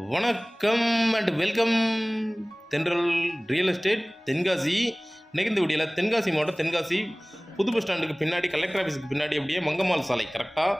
வணக்கம் and welcome Thendral real estate Tenkasi. இன்னைக்கு வீடியோவில் தென்காசி மாவட்டம் தென்காசி புது பஸ் ஸ்டாண்டுக்கு பின்னாடி கலெக்டர் ஆஃபீஸுக்கு பின்னாடி அப்படியே மங்கம்மாள் சாலை. கரெக்டாக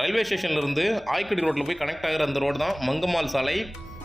ரயில்வே ஸ்டேஷன்லேருந்து ஆய்க்கடி ரோட்டில் போய் கனெக்ட் ஆகிற அந்த ரோடு தான் மங்கம்மாள் சாலை.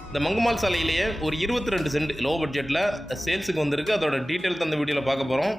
இந்த மங்கம்மாள் சாலையிலேயே ஒரு இருபத்தி ரெண்டு சென்ட் லோ பட்ஜெட்டில் சேல்ஸுக்கு வந்திருக்கு. அதோட டீட்டெயில் தான் வீடியோவில் பார்க்க போகிறோம்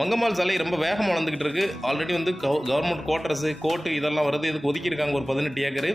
மங்கம்மாள் சாலை ரொம்ப வேகமாக வளர்ந்துக்கிட்டு இருக்குது ஆல்ரெடி வந்து கவ கவர்மெண்ட் குவார்ட்டர்ஸு கோர்ட்டு இதெல்லாம் வருது. இதுக்கு ஒதுக்கியிருக்காங்க ஒரு பதினெட்டு ஏக்கரு.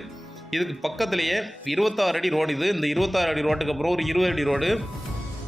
இதுக்கு பக்கத்துலேயே இருபத்தாறு அடி ரோடு இது. இந்த இருபத்தாறு அடி ரோட்டுக்கு அப்புறம் ஒரு இருபது அடி ரோடு.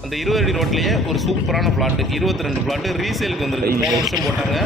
அந்த இருபது அடி ரோட்லேயே ஒரு சூப்பரான பிளாட்டு இருபத்தி ரெண்டு பிளாட்டு ரீசேலுக்கு வந்திருக்கு. போன வருஷம் போட்டாங்க.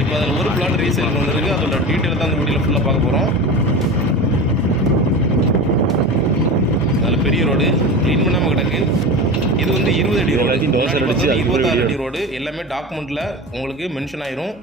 இப்போ அதில் ஒரு பிளாட் ரீசேலுக்கு வந்திருக்கு. அதோட டீட்டெயில் தான் அந்த வீடியோவில் ஃபுல்லாக பார்க்க போகிறோம் அதில் பெரிய ரோடு. க்ளீன் பண்ணாமல் கிடக்கு. இது வந்து இருபது அடி ரோடு. இருபத்தாறு அடி ரோடு. எல்லாமே டாக்குமெண்ட்டில் உங்களுக்கு மென்ஷன் ஆயிரும்.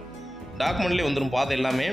டாக்குமெண்ட்லேயே வந்துடும் பாதை எல்லாமே.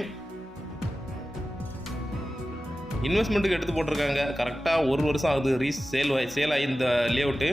இன்வெஸ்ட்மெண்ட்டுக்கு எடுத்து போட்டிருக்காங்க. கரெக்டாக ஒரு வருஷம் ஆகுது. ரீ சேல் சேல் ஆகி இந்த லேஅவுட்டு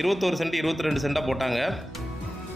இருபத்தோரு சென்ட் இருபத்தி ரெண்டு சென்ட்டாக போட்டாங்க.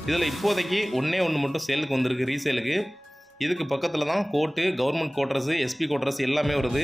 இதில் இப்போதைக்கு ஒன்றே ஒன்று மட்டும் சேலுக்கு வந்திருக்கு ரீசேலுக்கு இதுக்கு பக்கத்தில் தான் court government quarters SP quarters எல்லாமே வருது.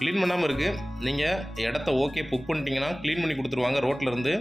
க்ளீன் பண்ணாமல் இருக்குது நீங்கள் இடத்த ஓகே புக் பண்ணிட்டீங்கன்னா க்ளீன் பண்ணி கொடுத்துருவாங்க ரோட்ல இருந்து.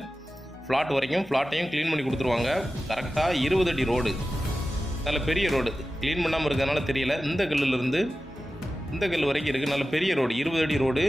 ஃப்ளாட் வரைக்கும் ஃப்ளாட்டையும் க்ளீன் பண்ணி கொடுத்துருவாங்க. கரெக்டாக இருபது அடி ரோடு நல்ல பெரிய ரோடு க்ளீன் பண்ணாமல் இருக்கிறதுனால தெரியல. இந்த கல்லுலேருந்து இந்த கல் வரைக்கும் இருக்குது நல்ல பெரிய ரோடு இருபது அடி ரோடு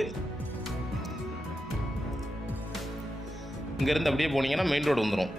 இங்கேருந்து அப்படியே போனீங்கன்னா மெயின் ரோடு வந்துடும்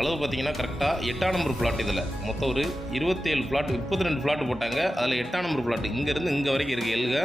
அளவு பார்த்தீங்கன்னா கரெக்டாக எட்டாம் நம்பர் ஃப்ளாட் இதில். மொத்தம் ஒரு இருபத்தேழு ஃப்ளாட் முப்பத்தி ரெண்டு ஃப்ளாட் போட்டாங்க. அதில் எட்டாம் நம்பர் ஃப்ளாட் இங்கேருந்து இங்கே வரைக்கும் இருக்குது எழுக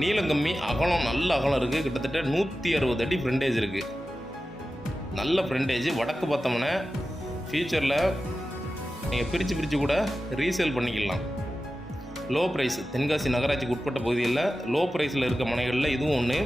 நீளம் கம்மி அகலம் நல்ல அகலம் இருக்குது கிட்டத்தட்ட நூற்றி அறுபது அடி ஃப்ரெண்டேஜ் இருக்குது நல்ல ஃப்ரெண்டேஜ் வடக்கு பார்த்தோம்னா ஃப்யூச்சரில் நீங்கள் பிரித்து பிரித்து கூட ரீசேல் பண்ணிக்கலாம். லோ ப்ரைஸ் தென்காசி நகராட்சிக்கு உட்பட்ட பகுதியில் லோ ப்ரைஸில் இருக்க மனைகளில் இதுவும் ஒன்று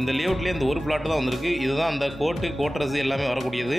இந்த லேஅவுட்லேயே இந்த ஒரு பிளாட்டு தான் வந்திருக்கு. இதுதான் அந்த கோட்டு கோட்ரஸ் எல்லாமே வரக்கூடியது.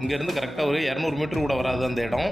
இங்கேருந்து கரெக்டாக ஒரு இரநூறு மீட்டர் கூட வராது அந்த இடம்.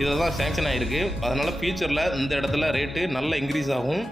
இதை தான் சேங்ஷன் ஆகிருக்கு அதனால் ஃப்யூச்சரில் இந்த இடத்துல ரேட்டு நல்லா இன்க்ரீஸ் ஆகும்.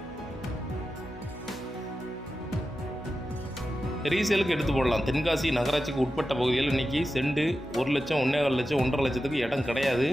ரீசேலுக்கு எடுத்து போடலாம். தென்காசி நகராட்சிக்கு உட்பட்ட பகுதியில் இன்றைக்கி செண்டு ஒரு லட்சம் ஒன்றேகால் லட்சம் ஒன்றரை லட்சத்துக்கு இடம் கிடையாது.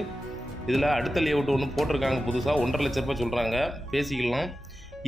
இதில் அடுத்த லேஅவுட் ஒன்று போட்டிருக்காங்க புதுசாக ஒன்றரை லட்ச ரூபாய் சொல்கிறாங்க பேசிக்கலாம்.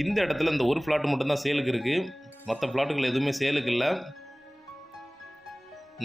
இந்த இடத்துல இந்த ஒரு ஃப்ளாட் மட்டும்தான் சேலுக்கு இருக்குது மற்ற ஃப்ளாட்டுகள் எதுவுமே சேலுக்கு இல்லை.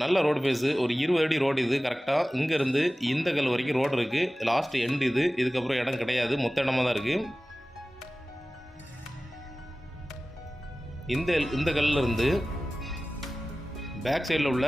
நல்ல ரோடு பேஸு ஒரு இருபது அடி ரோடு இது கரெக்டாக இங்கேருந்து இந்த கல் வரைக்கும் ரோடு இருக்குது லாஸ்ட் எண்டு இது. இதுக்கப்புறம் இடம் கிடையாது. மொத்த இடமா தான் இருக்குது இந்த இந்த கல்லில் இருந்து பேக் சைடில் உள்ள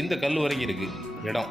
இந்த கல் வரைக்கும் இருக்குது இடம்.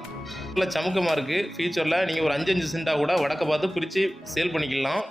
நல்லா சமுக்கமாக இருக்குது ஃபியூச்சரில் நீங்கள் ஒரு அஞ்சு அஞ்சு சென்ட்டாக கூட வடக்க பார்த்து பிரித்து சேல் பண்ணிக்கலாம்.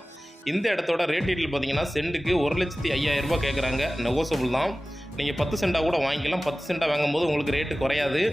இந்த இடத்தோட ரேட் டீட்டெயில் பார்த்தீங்கன்னா சென்ட்டுக்கு ஒரு லட்சத்தி ஐயாயிரரூபா கேட்குறாங்க நெகோசபிள் தான். நீங்கள் பத்து சென்ட்டாக கூட வாங்கிக்கலாம். பத்து சென்ட்டாக வாங்கும்போது உங்களுக்கு ரேட்டு குறையாது.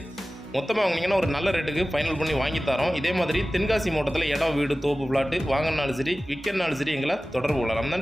மொத்தமாக வாங்கினீங்கன்னா ஒரு நல்ல ரேட்டுக்கு ஃபைனல் பண்ணி வாங்கி தரோம். இதே மாதிரி தென்காசி மாவட்டத்தில் இடம் வீடு தோப்பு பிளாட்டு வாங்கினாலும் சரி விற்கிறனாலும் சரி எங்களை தொடர்பு கொள்ளலாம். நன்றி.